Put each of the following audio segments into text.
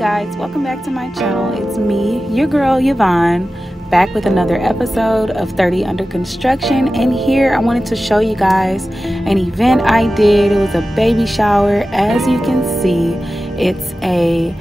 guys, welcome back to my channel. It's me, your girl Yvonne, back with another episode of 30 Under Construction. And here I wanted to show you guys an event I did. It was a baby shower. As you can see, it's a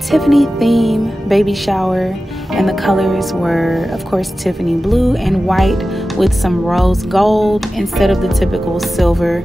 Tiffany theme baby shower and the colors were of course Tiffany blue and white with some rose gold instead of the typical silver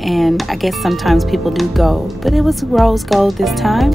and I guess sometimes people do gold but it was rose gold this time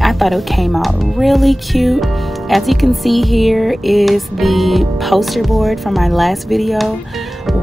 I thought it came out really cute. As you can see here is the poster board from my last video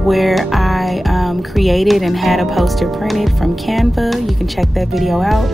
where I um, created and had a poster printed from Canva. You can check that video out.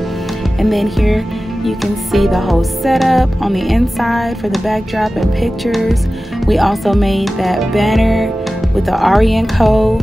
And then here you can see the whole setup on the inside for the backdrop and pictures. We also made that banner with the Ari & Co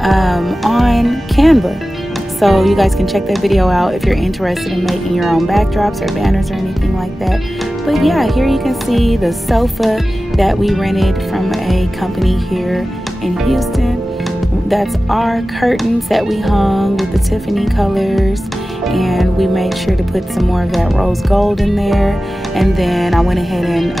um, on Canva. So you guys can check that video out if you're interested in making your own backdrops or banners or anything like that. But yeah, here you can see the sofa that we rented from a company here in Houston. That's our curtains that we hung with the Tiffany colors and we made sure to put some more of that rose gold in there and then I went ahead and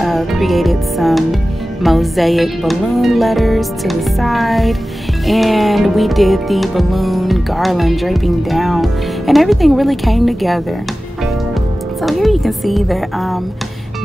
uh, created some mosaic balloon letters to the side and we did the balloon garland draping down and everything really came together. So here you can see that I'm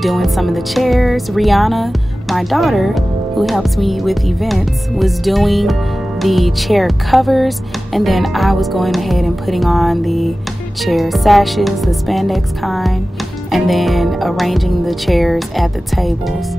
doing some of the chairs. Rihanna my daughter who helps me with events was doing the chair covers and then I was going ahead and putting on the chair sashes the spandex kind and then arranging the chairs at the tables.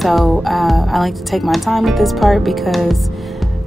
So uh, I like to take my time with this part because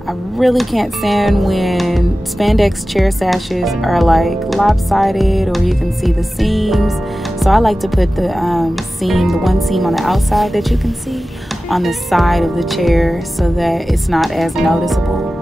I really can't stand when spandex chair sashes are like lopsided or you can see the seams. So I like to put the um, seam, the one seam on the outside that you can see on the side of the chair so that it's not as noticeable.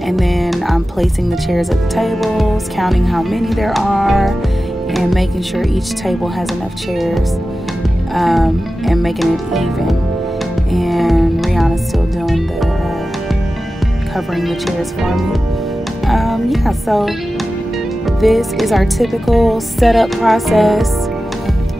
And then I'm placing the chairs at the tables, counting how many there are, and making sure each table has enough chairs um, and making it even. And Rihanna's still doing the covering the chairs for me. Um, yeah, so this is our typical setup process.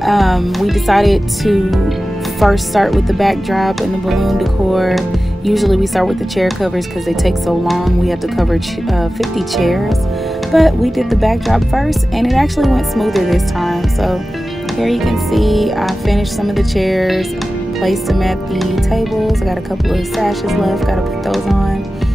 Um, we decided to first start with the backdrop and the balloon decor. Usually we start with the chair covers because they take so long. We have to cover uh, 50 chairs. But we did the backdrop first and it actually went smoother this time. So here you can see I finished some of the chairs, placed them at the tables. I got a couple of sashes left, got to put those on.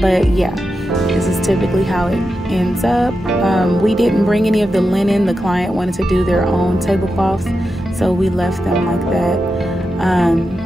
But yeah, this is typically how it ends up. Um, we didn't bring any of the linen. The client wanted to do their own tablecloths, so we left them like that. Um,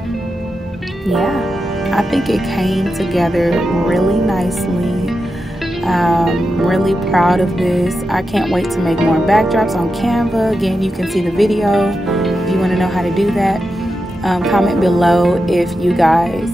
yeah, I think it came together really nicely. Um, really proud of this. I can't wait to make more backdrops on Canva. Again, you can see the video if you want to know how to do that. Um, comment below if you guys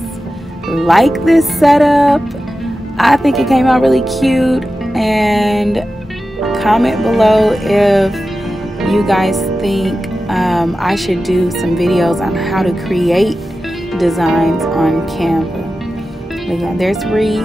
like this setup. I think it came out really cute. And comment below if you guys think um, I should do some videos on how to create designs on Canva. But yeah, there's Ree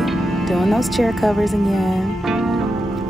doing those chair covers again.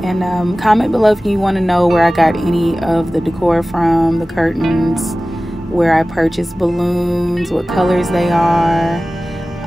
And um, comment below if you want to know where I got any of the decor from, the curtains, where I purchased balloons, what colors they are.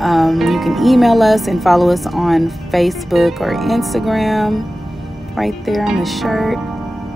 Um, you can email us and follow us on Facebook or Instagram right there on the shirt.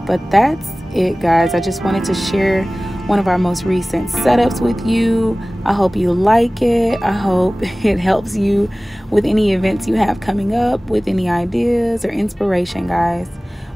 But that's it, guys. I just wanted to share one of our most recent setups with you. I hope you like it. I hope it helps you with any events you have coming up, with any ideas or inspiration, guys.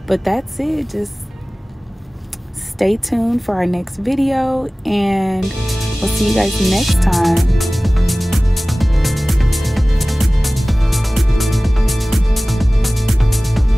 But that's it. Just stay tuned for our next video, and we'll see you guys next time.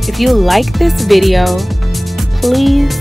If you like this video, please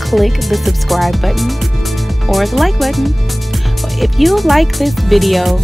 click the subscribe button or the like button. If you like this video,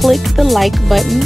click the like button.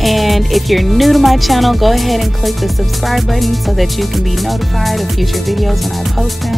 And if you're new to my channel, go ahead and click the subscribe button so that you can be notified of future videos when I post them.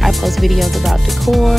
I post videos about decor,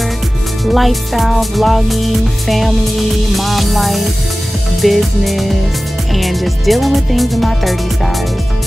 lifestyle, vlogging, family, mom life, business, and just dealing with things in my 30s, guys.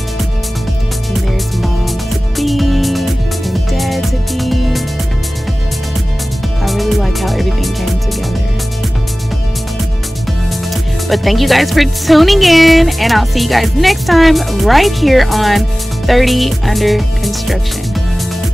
But thank you guys for tuning in, and I'll see you guys next time right here on 30 Under Construction.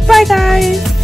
Bye, guys.